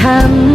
ค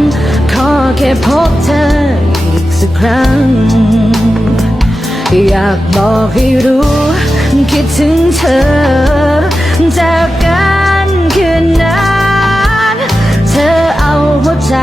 ำ ขอแค่พบเธออีกสักครั้ง อยากบอกให้รู้ คิดถึงเธอ จากการคืนนั้น เธอเอาหัวใจ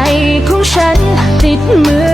ของฉันติดมือ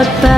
ลอ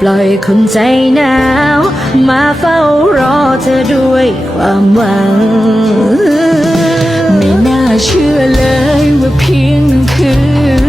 ปล่อยคนใจหนาว มาเฝ้ารอเธอด้วยความหวัง ไม่น่าเชื่อเลยว่าเพียงหนึ่งคืน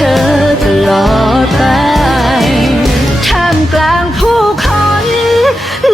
ธอตลอดไปท่ามกลางผู้คน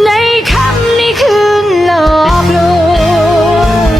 ในค่ำในคืนหลอกลวง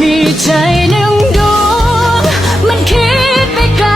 มีใจหนึ่งดวงมันคิดไปไกล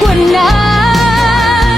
กว่านั้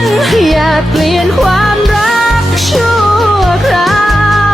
นอยากเปลี่ยนความรักชั่วครา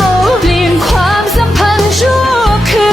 วเปลี่ยนความสัมพันธ์ชั่วคื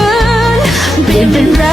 นเปลี่ยนเป็นรัก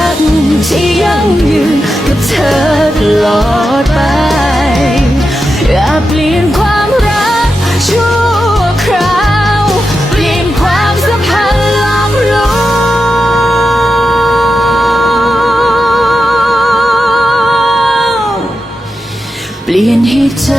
ลี่ยนให้ใจ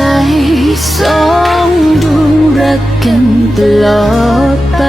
สองดวงรักกันตลอดไป